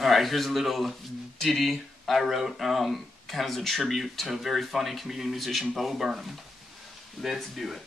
Alright, here's a little ditty I wrote, um, kind of as a tribute to very funny comedian musician Bo Burnham. Let's do it.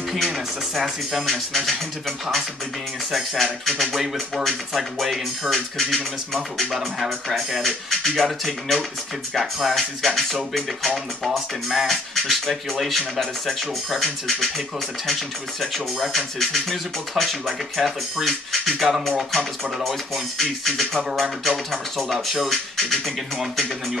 Pianist, a sassy feminist, and there's a hint of him possibly being a sex addict with a way with words. It's like whey in curds, cause even Miss Muffet would let him have a crack at it. You gotta take note, this kid's got class. He's gotten so big they call him the Boston Mass. There's speculation about his sexual preferences, but pay close attention to his sexual references. His music will touch you like a Catholic priest. He's got a moral compass, but it always points east. He's a clever rhymer, double timer, sold out shows. If you're thinking who I'm thinking, then you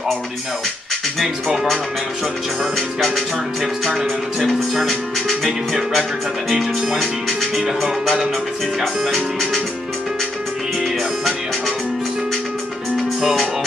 already know. His name's Bo Burnham, man, I'm sure that you heard him. He's got the turntables turning and the tables are turning. Making hit records at the age of 20. If you need a hoe, let him know, cause he's got plenty. Yeah, plenty of hoes. Hoe overflow. Oh,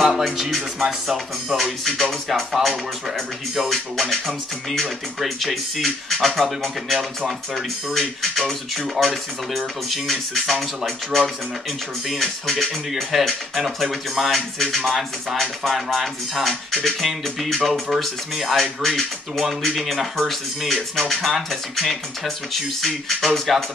Lot like Jesus, myself, and Bo. You see, Bo's got followers wherever he goes, but when it comes to me, like the great JC, I probably won't get nailed until I'm 33. Bo's a true artist, he's a lyrical genius. His songs are like drugs and they're intravenous. He'll get into your head and he'll play with your mind, cause his mind's designed to find rhymes in time. If it came to be Bo versus me, I agree. The one leading in a hearse is me. It's no contest, you can't contest what you see. Bo's got the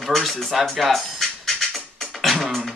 verses, I've got.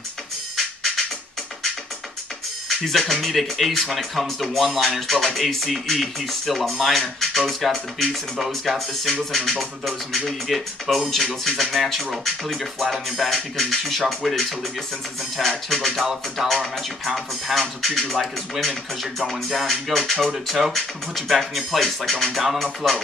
He's a comedic ace when it comes to one-liners, but like ACE, he's still a minor. Bo's got the beats and Bo's got the singles, and when both of those you get Bo jingles. He's a natural. He'll leave you flat on your back because he's too sharp-witted to leave your senses intact. He'll go dollar for dollar and match you pound for pound. He'll treat you like his women because you're going down. You go toe to toe, he'll put you back in your place like going down on a flow.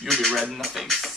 You'll be red in the face.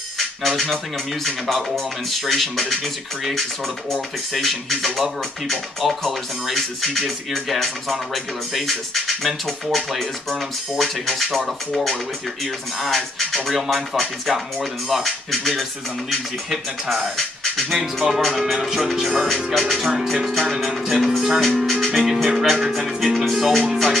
Now, there's nothing amusing about oral menstruation, but his music creates a sort of oral fixation. He's a lover of people, all colors and races. He gives eargasms on a regular basis. Mental foreplay is Burnham's forte. He'll start a four-way with your ears and eyes. A real mindfuck, he's got more than luck. His lyricism leaves you hypnotized. His name's Bo Burnham, man, I'm sure that you heard. He's got the turntables turning and the tables turning. Making hit records and he's getting them sold. He's like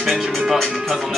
Benjamin Button, cause he'll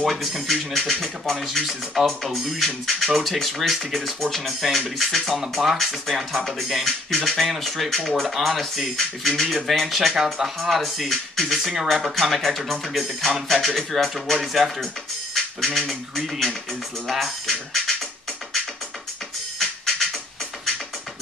avoid this confusion is to pick up on his uses of illusions. Bo takes risks to get his fortune and fame, but he sits on the box to stay on top of the game. He's a fan of straightforward honesty. If you need a van, check out the Odyssey. He's a singer, rapper, comic actor. Don't forget the common factor. If you're after what he's after, the main ingredient is laughter.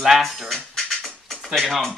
Laughter. Let's take it home.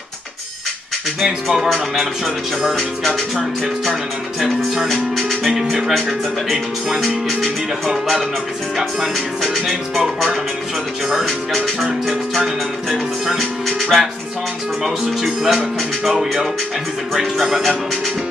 His name's Bo Burnham, man, I'm sure that you heard him. He's got the turntables turning and the tables are turning. Making hit records at the age of 20. If you need a hoe, let him know, cause he's got plenty. It said his name's Bo Burnham, and I'm sure that you heard him. He's got the turntables turning and the tables are turning. Raps and songs for most are too clever, cause he's Bo, yo, and he's the greatest rapper ever.